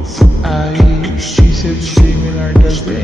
I she said the same does the